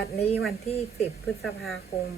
บัดนี้วันที่ 10 พฤษภาคม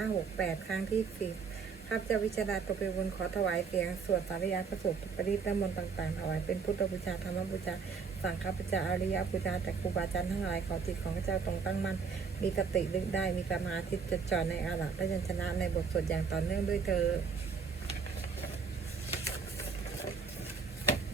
2568 ครั้งที่ 10ข้าพเจ้าวิชาดาตวเปบุญขอถวายเสียง สวดสาริยาพระสูตรปริตมนต์ต่างๆถวายเป็นพุทธบูชาธรรมบูชา สังฆบูชาอริยบูชาแต่ครูบาอาจารย์ทั้งหลายขอจิตของข้าพเจ้าตรงตั้งมั่นมีสติลึกได้มีสมาธิจดจ่อในอาลักพยัญชนะในบทสวดอย่างต่อเนื่องด้วยเธอ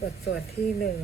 บทสวดที่หนึ่ง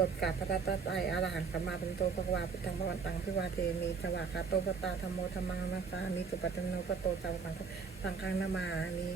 บทกาพระตาไตรอรหันต์สัมมาสัมพุทโธภควาพุทธังพระวันตังพิวาเทมีสวากขาโตปตาธรรมโมธรรมังนัสสามิสุปฏิโนปโตจาวังสังฆังนามามิ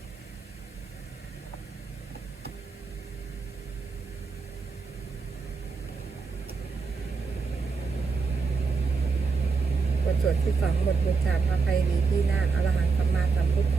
บทสวดที่สองบทบูชาพระไพรีที่นาถอรหันต์สัมมาสัมพุทโธ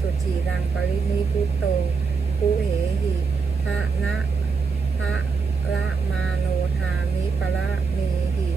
สุจีรังปรินิพุตโตภูเหหิทะนะทะ ละมาโนทามิปะละเมหิ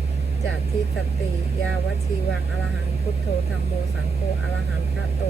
จัตทิสติ ยาวชีวังอรหังพุทโธธรรมโมสังโฆอรหังพระโต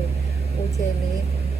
อุเชมิ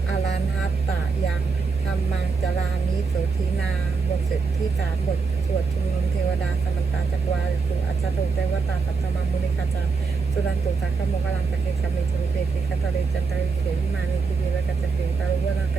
อารันหัตตะยังธรรมังจารามิโสธินาบทสร็จที่สามบทสวดชุมนุมเทวดาสมันตาจักรวาลสุอัจฉริเทวตาสัพพมามุนิคาจารสุรันตุสังฆโมกลังสกเกสมิจวิเปติคัตเลจันตริเขวิมานิติวิรกัจจเปตารุวนาไก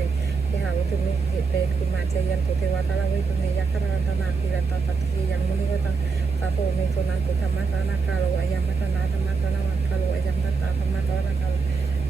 วุตุนุเหตุเปคุมาเจยันตุเทวตาลาวิปุเนยักรันตนาคีรันตตัตถิยังมุนิวตังสาโพเมโซนันตุธรรมะสานาคาโลอายัมมัตนาธรรมะสานาวังคาโลอายัมมัตตาธรรมะสานาคาโล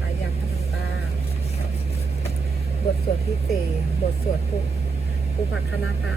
อายัมมัตตา บทสวดที่สี่บทสวดผู้ผู้พักคณะะ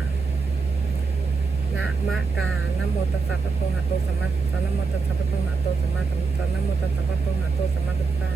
นะมะกานะโมตัสสะพะโตหะโตสัมมาสัมพุทธัสสะนโมตัสสะพะโตหะโตสัมมาสัมพุทธะนะโมตัสสะพะโตหะโตสัมมาสัมพุทธะ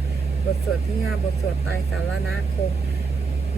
บทสวดที่ห้าบทสวดไตรสารณคม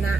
นะ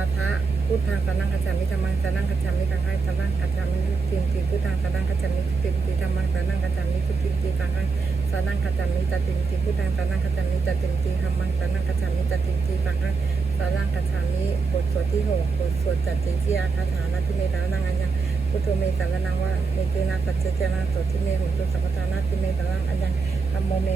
ปะทะพุทธังสนังกัจจามิธรรมังสนังกัจจามิสังฆังสนังกัจจามิติมติพุทธังสนังกัจจามิติมติธรรมังสนังกัจจามิติมติสังฆังสนังกัจจามิตติมติพุทธังสนังกัจจามิตติมติธรรมังสนังกัจจามิตติมติสังฆังสนังกัจจามิบทสวดที่หกบทสวดจัดเจเจียคาถานาทิเมตานังอัญญพุทโธเมตานังวะเมเตนะปัจเจเจนะโสทิเมหุตุสัพพทานาทิเมตานังอัญญธรรมโมเม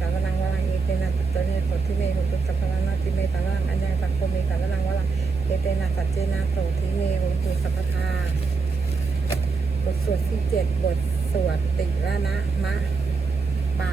ตานังวะลังเอเตนะปัจเจเนโสทิเมหุตุสัพพทานาทิเมตานังอัญญังสัพโพเมตานังวะลัง เอเตนะสัจเจนะโสทิเมหุตุสัพพทาบทสวดที่เจ็ดบทสวดติระนะมะปะ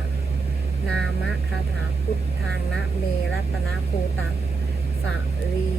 นามะคาถาพุทธังนะเมรัตนะภูตังสะรี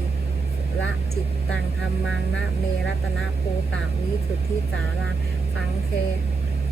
ละจิตตังธรรมังนะเมรัตนะภูตังวิสุทธิสารังสังเค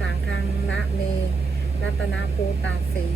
สังคังนะเมรัตนะภูตาสี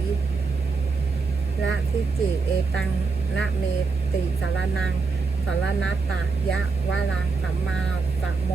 ละทิจิเอตังนะเมติสารนัง สารนัตะยะวาลังสัมมาสัมโม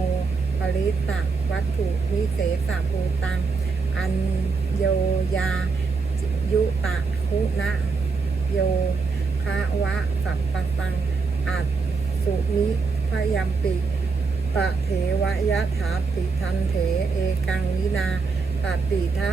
ปริตตะวัตถุวิเศษภูตัง อัญโยยา ยุตะคุณะโยคะวะสัพปะตัง อัตสุนิพยัมปิตะเถวะยะถาปิทันเถเอกังวินาตติทะ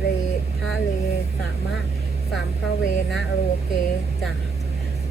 เลทะเลสะมะสัมภเวนะโรเกจะ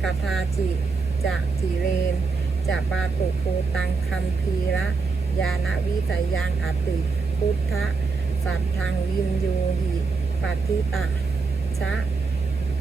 กทาจิ จะจิเรนจะปาตุภูตังคัมพีระยานวิสัยยังอติพุทธะสัตทังวินยูหิปัติตะชะ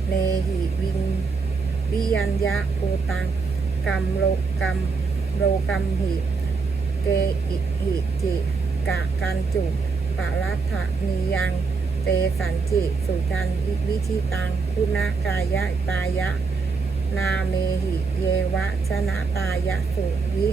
เนหิวินวิยัญญะภูตังกัมโลกัมโลกัมหิเกอิหิจิกะกันจุปะรัฐนิยังเตสันจิสุจันวิชิตังคุณากายะตายะ นาเมหิ เยวะชนะตายะสุวิ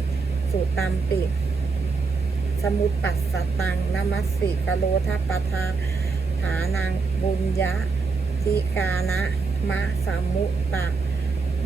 สุตัมปิสมุตปัสสตังนมัสสิกโลทัปทาฐานังบุญยะจิกานะมะสามุตตะ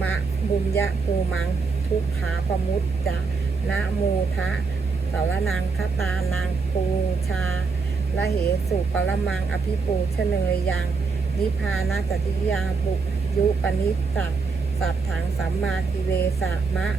มะบุญยะภูมัง ทุกขาปมุตจะนะโมทะสารนังคตานังปูชาละเหสุปรมังอภิปูชเนยยังนิพานาจติยาบุยุปนิสสะ สัตถังสัมมากิเลสะมะ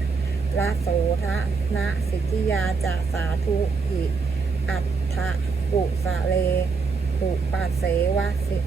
ละโสทะนะสิทธิยาจะสาธุหิอัตถะปุสะเลปุปัสเสวะสิ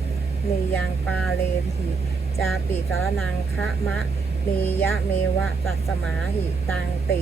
นิยังปาเลหิจาปิสารนังคะมะนียะเมวะตัสมาหิตังติ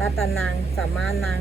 รัตนังสมานัง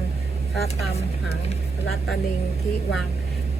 คะตัมหังรัตนิงทิวัง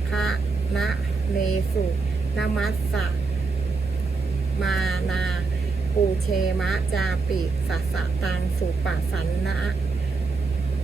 คะนะเมสุนามัสสะมานา ปูเชมะจาปิสัสสะตังสุปะสันนะ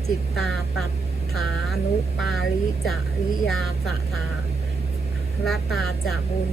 จิตตาปัฏฐานุปาลิจาริยาสถาละตาจะบุญ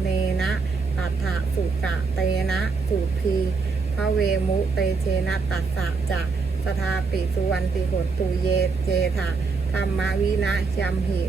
เนนะปัฏฐะสุกะเตนะสุพีพระเวมุเตเชนะตัสสะจะสทาปิสุวรรณติโหตุเยเจถะธรรมวินะยัมหิ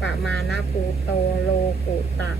ปะมาณปูโตโลกุตะ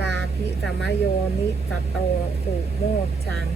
ลาภิสมโยนิสโตสุโมชัง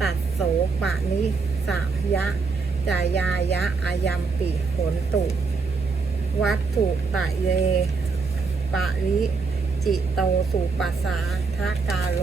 ตัดโสปะนิสยะจายายะอายัมปิผลตุ วัตถุตะเย ปะริจิโตสุปัสสาทากาโล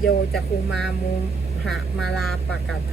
โยจักุมามุหะมาลาปะกะโท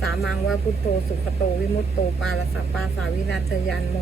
สามังว่าพุทโธสุขโตวิมุตโตปาลสัปปาสาวินาชยันโม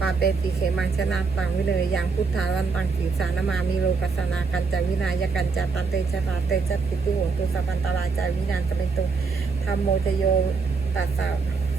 ปาเปติเขมังชนะตังวิเลยยังพุทธาวันตังสีสานามามีโลกัสนากันจาวินายกันจาตันเตชะตาเตชะปิตุโหตุสัพันตรายจาวินานจะเป็นตุธรรมโมจโยตัสสะ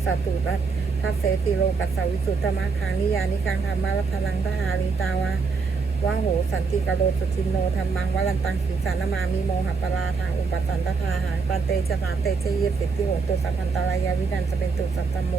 สตุตัสทัสเสติโลกัสวิสุทธมาคานิยานิกังธรรมารัพลังทหาริตาวาว่าโหสันติกโรสุทินโนธรรมังวรันตังสีสานามามีโมหะปราทางอุปสันตทาหางปันเตชะตาเตชะเยสิทธิโหตุสัพันตรายาวินันจะเป็นตุสัตตโม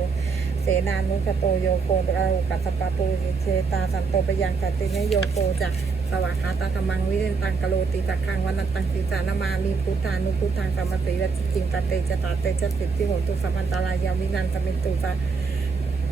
เสนานุสโตโยโกตรอุกัสปะปุริเชตาสันโตปยังกัตติเนโยโกจะสวากขาตาธรรมังวิเรนตังกะโลติจักขังวันตังสีสานามามีพุทธานุพุทธังสัมมติและจิงตเตจตาเตจสิทธิโหตุสัพพันตรายาวินันจะเป็นตุสะ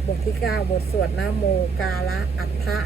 บทที่เก้าบทสวดนะโมกาละอัฏฐะ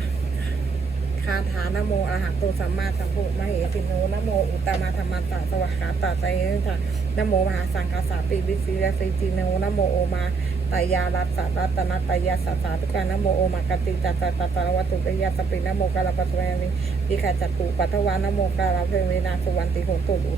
คาถานะโมอระหะโตสัมมาสัมพุทธมเหสิโนนะโมอุตตมะธรรมตาสวัสขาตาใจเนค่ะนะโมมหาสังฆาสาปิวิสิยสิจิโนนะโมโอมา ตายารัตสัตรัตนตายาสัสสาตุกานโมโอมากติตัสสะตัสสะวัตุตยาสปินโมกาลปัสเวนิวิขจัตตุปัทวานโมกาลเพเวนาสุวันติโหตุลุ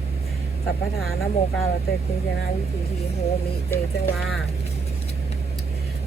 สัพพทานโมกาลเตติเจนาวิถีทีโหมิเตจวา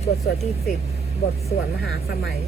บทสวดที่สิบบทสวดมหาสมัย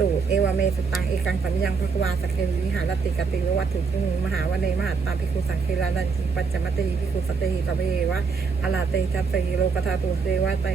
สูตรเอวเมสตังเอกังสัมยังพระกวาสกเควิหารติกติววัตถุที่หนึ่งมหาวันเนมหาตามพิคุสังเคลาดันจิปัจจมติพิคุสตติสัพเพวะอาลาเตจัตติโลกธาตุเทวะไต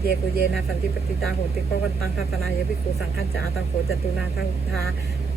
เยกุเยนะสันติปฏิตาโหติปวันตังทัศนายภิกขุสังขันจาตังโขจตุนาทังทา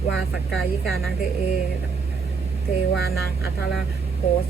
วาสกายิกานังเทเอเทวานังอัทรา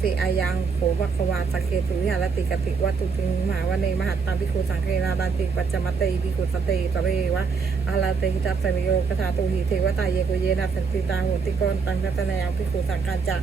สิอายังโขวัควาสกเคสุวิหารติกติวัตุติมหาวันเนมหัตตังภิกขุสังเคราดันติปัจจมัตติภิกขุสติสเววะอาลาเตหิตัสมิโยกธาตุหิเทวตาเยกุเยนะสันติตาโหติกรตังทัศนายภิกขุสังขันจา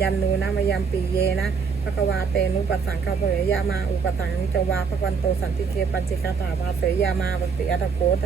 ยันนูนะมยัมปีเยนะพระกวาเตนุปัสสังคาเผยยามาอุปตังนิจวาพระวันโตสันติเคปัญจิกาถาภาเสยยามาปฏิอัตโกต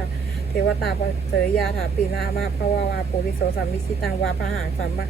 เทวตาเสยยาถาปีนามาภวาวาปุริโสสัมมิชิตังวาพหางสัมมะ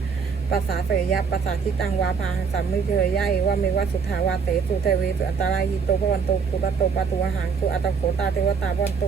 ภาษาเสยยะภาษาทิตังวาพาสัมมิเทยยะเอว่าเมวะสุทธาวาเตสุเทเวสุอัตรายิโตพระวันโตกุปโตปะตัวหังสุอัตโขตาเทวตาวันโต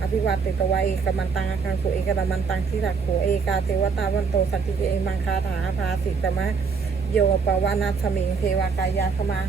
อภิวาติตวะเอกมันตังอาคังสุเอกดมันตังทิรักโขเอกาเทวตาวันโตสันติเอมังคาถาภาสิตมะโยปวานาสมิงเทวากายาขมา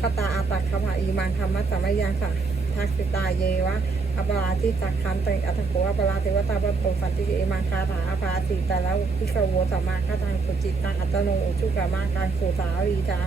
คตาอาตักขมาอีมังธรรมะสัมมยังสัทักสิตาเยวะ อปาราที่จักขันตังอัตโกอปาราเทวตาปัตโตสันติเอมังคาถาอปาติตาแล้วพิกโวสัมมาคาทังสุจิตตังอัตโนุชุกามากังสุสาวีจา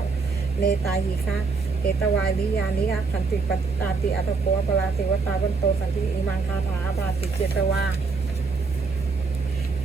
เนตาหิคะเอตวายนิยานิยขันติปฏิตาติอัตโกอปาราเทวตาปัตโตสันติเอมังคาถาอปาติเจตวา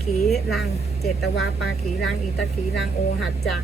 ขีรังเจตวาปาขีรังอิตาขีรังโอหัจจะ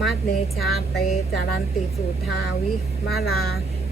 มัดเนชาเตจารันติสุทาวิมาลา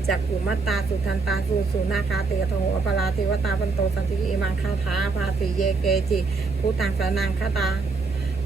จักกุมัตตาสุทันตาสุสุนาคาเตโทอปราเทวตาปันโตสันติอิมังคาถาภาติเยเกจิผู้ตังสนังคาตา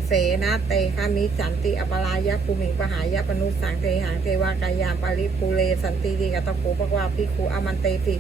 เสนาเตคามิสันติอปรายะภูมิงปหายะปนุสังเทหังเทวากายามปาริปูเลสันติริกตะโขปะวาพิคูอมันเตติ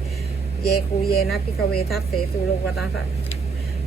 เยคูเยนะพิกเวทัสเสสุโลกตาสะ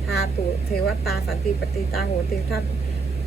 ทาตุเทวตาสันติปฏิตาโหติทัต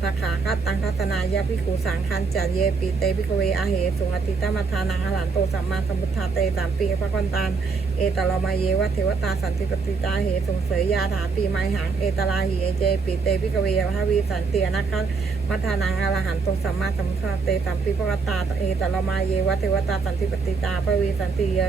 สาขาคาตังทัศนายาพิขูสังคันจันเยปิเตพิกเวอาเหสุงอติตมาทานังอรหันโตสัมมาสัมพุทธาเตสามปีพระกวันตานเอตลมาเยวะเทวตาสันติปฏิตาเหสุงเสยยาถาปีไมหังเอตลาหิเอเจปิเตพิกเวพระวีสันเตียนะคะมัทานังอรหันโตสัมมาสัมพุทธาเตสามปีพระกวันตาเอตลมาเยวะเทวตาสันติปฏิตาพระวีสันติเย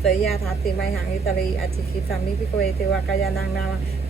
เสยยาถาติไมหังเอตลีอจิคิสามิพิกเวเทวกายานังนา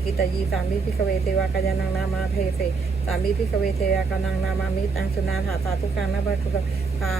กิตยีสามิพิกเวเทวากายนังนามาเพเสสามิพิกเวเทวากานังนามามิตังสุนาถาสาทุกังนาบัคุปพา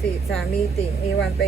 สิสามีติเอวันเป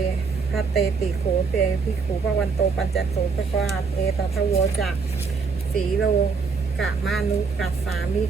พัตเตติโขเตพิขูพระวันโตปัญจโสภควาเอตทะโวจักสีโลกะมานุกัสสามิ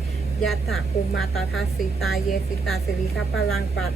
ยัตถะคุมาตาทัสสิตาเยสิตาสิริคัพลังปัต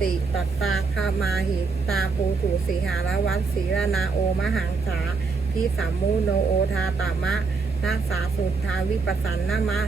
ติตัตตาคามาหิตาปูถูสีหาละวัตสีรานาโอมหังสา พิสัมมุโนโอทาตามะนาสาสุทาวิปสันนามะ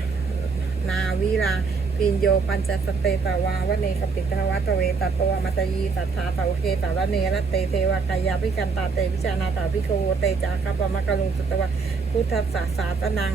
นาวิราปิญโยปัญจสเตตวาวเนกปิตวะตเวตโตอมัตยีตัทาตะเคตระเนระเตเทวกายาวิกันตาเตวิจานาตาวิโกเตจาคัปมะกะลุงสุตวะพุทธสสะสาตนัง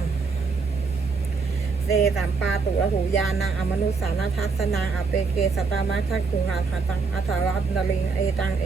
เซสัมปาตุระหูยานังอมนุสานาทัสนังอเปเกสตามาทัคุงอาทัตังอัทารัตนลิงเอตังเอ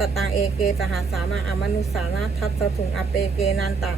สตังเอเกสหัสามาอมนุสานาทัสสุงอเปเกนันตะ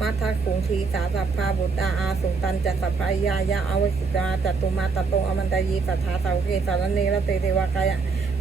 มัทัคุงทีสาสัพพาบุตตาอาสุตันจัสสพพายายะอวสิตาจตุมาตตงอมันตยีสัทธาสาวเกสารเนระเตเทวากายะ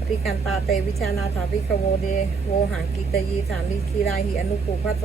พิกันตาเตวิชานาถาวิกโวเดโวหังกิตยีสามิคีราหิอนุปูพัสโส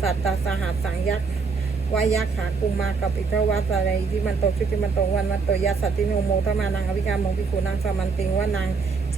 สัตตสหัสสังยักษ์วายาขากุมากับอิทวัสอะไรที่มันโตชุติมันโตวันมันโตยัสสติโนโมทมานังอภิกามงพิคูนางสมันติงว่านาง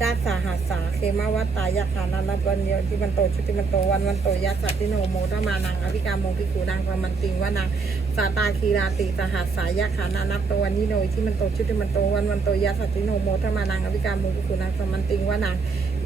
ชาติสาหัสสาเคมาวัตตายาขานันนับวันเดียวที่มันโตชุติมันโตวันมันโตยัสสติโนโมทมานังอภิกามงพิคูนางสมันติงว่านางสาตาคีราติสหัสสายาขานานับตวันนิโนที่มันโตชุติมันโตวันมันโตยัสสติโนโมทมานังอภิกามงพิคูนางสมันติงว่านาง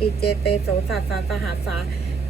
อิเจเตโสสัสสาสหัสสา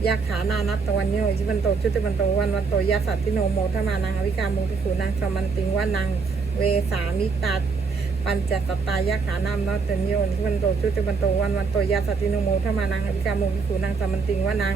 ยาขานานับตวันโยชิบันโตชุติบันโตวันวันโตยาสัตติโนโมทมานังอวิกามุทิขูนางสมันติงว่านางเวสามิตา ปัญจตตายะขานามนาตเตนโยชิบันโตชุติบันโตวันวันโตยาสัตติโนโมทมานังอภิกามุทิขูนางสมันติงว่านาง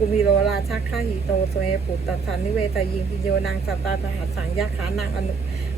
กุมิโรราชักข้าหิโตโสเอปุตตสันนิเวตยิงพิโยนางสัตตาสหัสสังยาขานางอนุ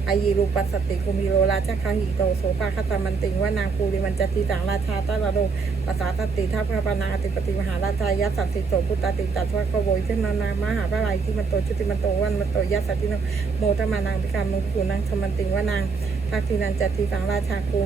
อายีรูปัสสติกุมิโรราชักข้าหิโตโสปาคตมันติงว่านางปูริมันจติต่างราชาตะระโดภาษาตติทัพพระปนาติปติมหาราชายัสสัตสิโตพุตตติตัทวะกโวยเช่นนานามหาพระไรที่มันโตชุติมันโตวันมันโตยัสสัตติโนโมทมานังพิการมุขูนางสมันติงว่านางทักทินันจติสังราชากุ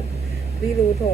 วิรูโถ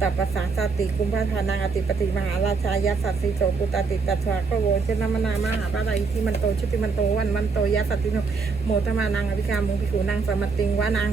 ตัปปสาสติกุมภาธานังอติปติมหาราชายาสัตสิโสกุตติตัทวะกโวเชนามนามหาพระไรที่มันโตชุติมันโตวันมันโตยาสัตติโนโมตมานังอภิคามุงพิขูนังสมัติงวานัง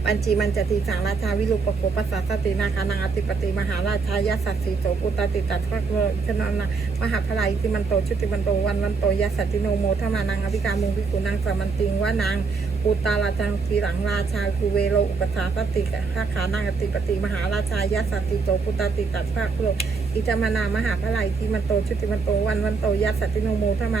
ปัญจีมันจะติสังราชาวิรุปโภปัสสสตินาคานังอติปติมหาราชายาสัตสีโสปุตติตัทวะโลชนนะมหาพลายที่มันโตชุติมันโตวันวันโตยัสสติโนโมทมานังอภิการมุงพิกุนังสมันติงว่านางปุตตาราจังทีหลังราชาคูเวโลอุปสาสติข้าขานังอติปติมหาราชายาสัตติโสปุตติตัทวะโลอิจามานามหาพลายที่มันโตชุติมันโตวันวันโตยัสสติโนโมทมา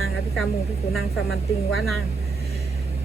นังอภิการมุงพิกุนังสมันติงว่านาง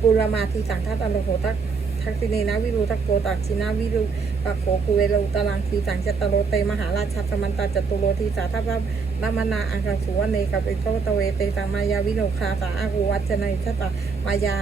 ปุรมาทีสังฆตโลโหตัก ทักษิเนนะวิรุตโกตักชินาวิรุปะโขคุเวโลตลังทีสังจตโรเตมหาราชสมันตาจตุโรทีสาทัพระนามนาอังคังสุวเนกับเอโตตเวเตสังมายาวิโนคาสาอากูวัจนัยชตามายา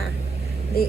นิ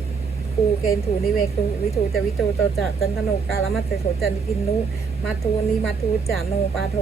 คูเกณฑ์ถูนิเวคุวิถูจะวิโจโตจะจันทโนกาลมัตเสโสจันทิกินนุมัทูนิมัทูจาโนปาโท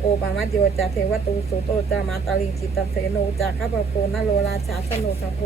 โอปามัจโยจะเทวตูสุโตจามาตาลิงจิตเสโนจะข้าพโพนโลราชาสโนสโพ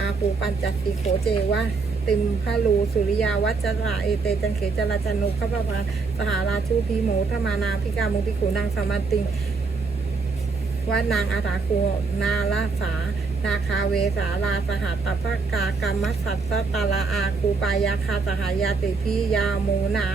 อาภูปัญจสีโขเจวะ ติมพาลูสุริยาวัจระเอเตจังเขจราจันนุขพพาสหาราชูพีโมทมานาพิกามุติขูนางสมาติงว่านางอาถาคูนาลาสา นาคาเวสาลาสหัตตภกากรรมสัตสตาลาอาคูปายาคาสหายาติพิยาโมนา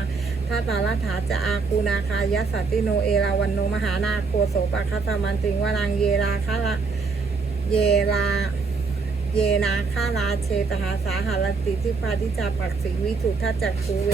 ท่าตาลถาจะอาคูนาคายสัตติโนเอราวันโนมหานาโคโสปะคัสมันติงว่านางเยราคาละเยรา เยนาคาราเชตหาสาหารติทิพาทิจาปักสีวิถุทัจจักคูเว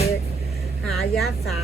หายาสา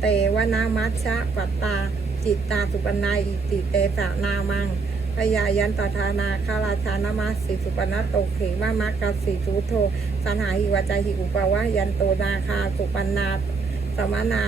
เตวนามัชชะปัตตา จิตตาสุปนาอิติเตสะนามังพยายันตทานาคาราชานามาสิสุปนาโตเขมามักกสิสุโทสันหาหิวจาหิอุปาวะยันโตนาคาสุปนาสมนา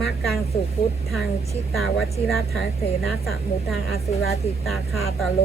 มากังสุพุทธังชิตาวชิราทาเสนาสมุทังอสุราติตาคาตโล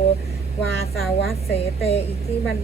วาสาวัสเสเต อิทิมัน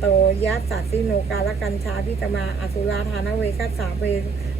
โตยัสสัสสิโนกาลกัญชาพิตมาอสุราธานเวกัสสาเว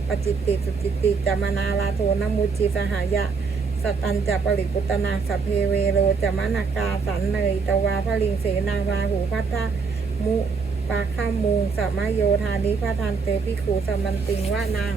ปจิตติสุจิตติจามนาลาโทนมุจิสหายะสตันจะปริปุตนาสเพเวโรจามนากาสันเนยตวาพลิงเสนาวาหูพัทธมุปาข้ามุงสัมมาโยธานิพระทานเตพิขูสมันติงว่านาง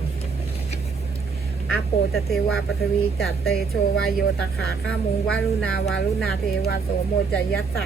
อาโปจเทวาปทวีจัตเตโชวายโยตขาข้ามุงวารุณาวารุณาเทวาโสโมจยัสสะ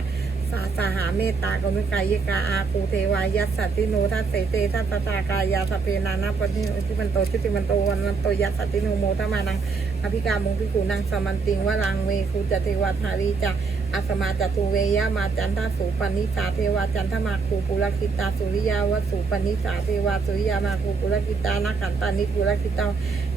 สาสหาเมตตากรุณกายกาอาภูเทวายัสสะติโนทัสเสเตทัสตากายาสเพนานาปฏิโนทิมันโตชุติมันโตวันมันโตยัสสะติโนโมทมานังอภิการมงพิขูนางสมันติงวลังเวคูจเทวาธารีจะอาสมาจตุเวยามาจันทาสูปนิสาเทวาจันทมาคูปุรคิตาสุริยาวสูปนิสาเทวาสุริยามาคูปุรคิตานาขันตานิปุรคิตา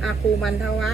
อาคูมันทวะ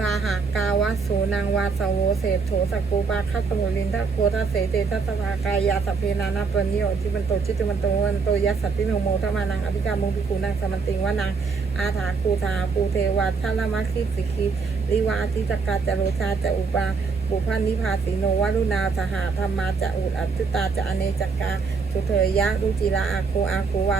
ลาหากาวะโสนางวาสโวเศษโถสกกูปาคัตตโมลินทะโคทะเสเตทัตตากายาสเพนานาปนิโยจิมันโตจิตมันโตวันโตยัสสติโนโมทมานังอภิกามุงพิกูนางสมันติงวานางอาถาคูธาปูเทวาทัลมาคิสิคิลิวาทิจกาจโรชาจะอุปาบุพันนิพาสีโนวารุณาสหาธรรมาจะอุดอัตติตาจะอเนจกาสุเทยะรุจิลาอาคูอาคูวา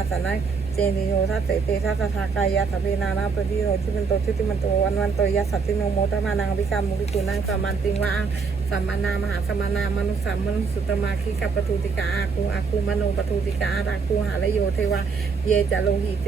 สนะ เจนิโยทัสเตเตทัสทากายาสพเพนานาปฏิโนทิมันโตทิติมันโตวันวันโตยัสสติโนโมตมานังอภิกรรมมุขิกุนังสมันติงวะอังสัมมานามหาสัมานามนุสัมมนุสุตมาคิกับปทุติกาอาคูอาคูมโนปทุติกาอาราคูหาลโยเทวาเยจะโลหิต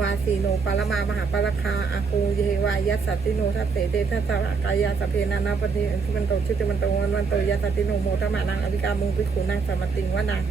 วาสีโนปารมามหาปารคาอาคูเยวายัสสติโนทัสเตเตทัสทากายาสพเพนานาปฏิโนทิมันโตทิติมันโตวันวันโตยัสสติโนโมตมานังอภิกรรมมุขิกุนังสัมันติงวะนัง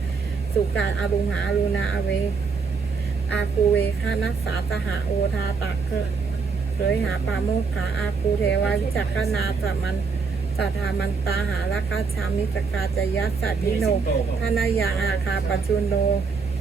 สุการอารุหาอารุณาอเว อาคูเวคานัสสาสหาโอทาตักเคเคยหาปาโมกขาอาคูเทวาวิจักขนาสมันสัทธามันตาหาราคาชามิสกาจยัสสัตติโนทนายาอาคาปัจจุโน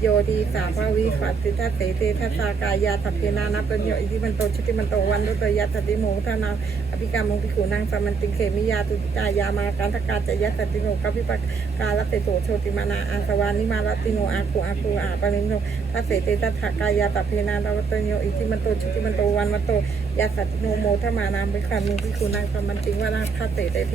โยทีสาภาวิฝัตติทัสเสเตทัสสากายาทัพเพนานัปญโยอิทิมันโตชุติมันโตวันโตตยัสติโมทนาอภิกรรมงพิขูนางสมันติงเขมิยาตุติกายามาการทกาจยัสติโนกัพพิปกาลเตโสโชติมานาอาสวานิมาลติโนอาคูอาคูอาปานิโนทัสเสเตตัทากายาตเพนาดาวตโยอิทิมันโตชุติมันโตวันมันโตยัสติโนโมทมานามวิคันมุงพิคุนังสมันติงวานาคาเตเตเท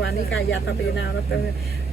วานิกายาตเพนารัต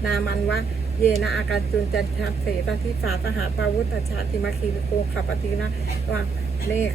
นามันวะ เยนะอาการจุนจันทัสเสตทิสาสหาปาวุตชาติมาคีโกขับปฏินะวังเลข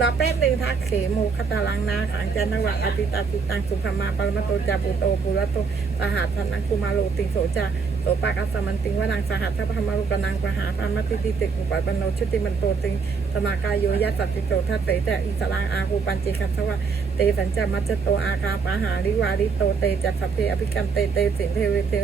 รอแป๊บหนึ่งทักเขโมคตาลังนาขังจันทวะอติตาติตังสุขมาปรมโตจาปุโตปุระโตสหัสนังคุมาโลติงโสจาโสปากัสสมันติงวานางสหัสทพมรุกนังปหาพามติติเตกุปัปนโนชุติมันโตติงสมากายโยยัสสติโตทัสเตแต่อิสรังอาหูปัญเจคัสวะเตสัญจามัจจโตอาคาปหาริวาริโตเตจัตสเพอภิกรรมเตเตสินเทเวเต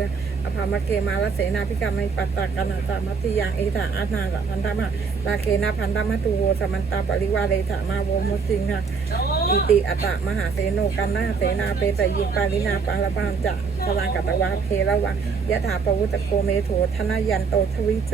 อภามะเกมาลเสนาภิกรรมมิปัตตากนาตามัติยังเอถาอานาสพันธมะลาเคนาพันธมัตุโวสมันตาปริวาเรถามาโวมุสิงค่ะอิติอัตตมหาเสโนกันนาเสนาเปตยิปาลินาปัลปานจะพลังกัตวาเพระวังยะถาปวุตโกเมโถธนยันโตทวิจ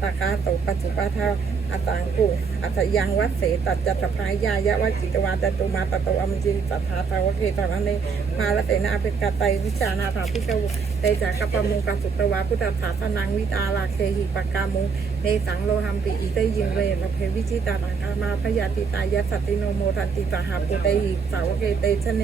ตากาโตปัจจุปาทาอัตังกุอัตยังวัดเสตัจจตพายายะวจิตวาจตุมาตโตอมจินสัทธาตาวเคตาเนมาละเสนาเป็นกาไตวิชานาถาพิกวุเตจากัปปมุงกัสุตวาพุทธศาสนังวิตาลาเคหิปกามุเนสังโลหัมปิอิเตยิงเรนเพวิจิตานังกามาพยาติตายะสติโนโมทันติตาหาปุเตหิสาวเกเตชเน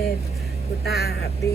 กุตาหัตตี